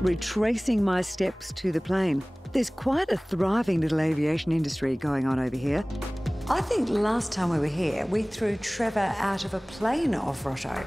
retracing my steps to the plane. There's quite a thriving little aviation industry going on over here. I think last time we were here, we threw Trevor out of a plane off Rotto.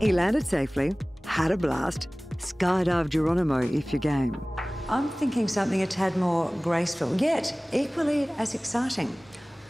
He landed safely, had a blast, skydive Geronimo if you're game. I'm thinking something a tad more graceful, yet equally as exciting.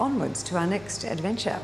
Onwards to our next adventure.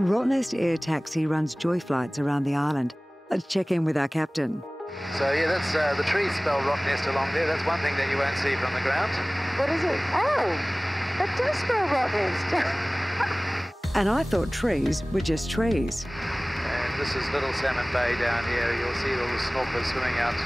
Rottnest Air Taxi runs joy flights around the island. Let's check in with our captain. So yeah, that's uh, the trees spell rock Rottnest along there. That's one thing that you won't see from the ground. What is it? Oh, that does spell Rottnest. and I thought trees were just trees. And this is Little Salmon Bay down here. You'll see all the snorkelers swimming out.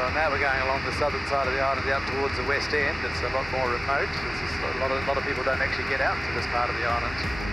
Well, now we're going along the southern side of the island out towards the west end. It's a lot more remote. a lot of, a lot of people don't actually get out to this part of the island.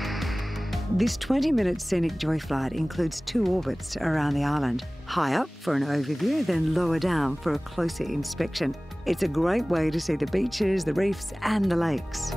This 20 minute scenic joy flight includes two orbits around the island high up for an overview, then lower down for a closer inspection. It's a great way to see the beaches, the reefs, and the lakes.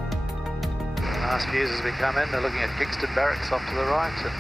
Nice views as we come in. They're looking at Kingston Barracks off to the right and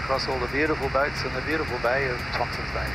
across all the beautiful boats in the beautiful bay of Thomson's Bay.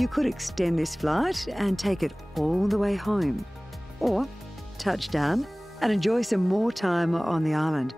You could extend this flight and take it all the way home, or touch down and enjoy some more time on the island.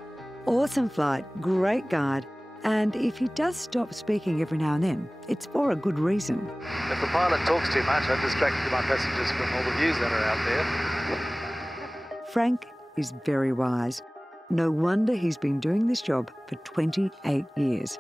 Awesome flight, great guide, and if he does stop speaking every now and then, it's for a good reason. If the pilot talks too much, I distract my passengers from all the views that are out there. Frank is very wise. No wonder he's been doing this job for 28 years.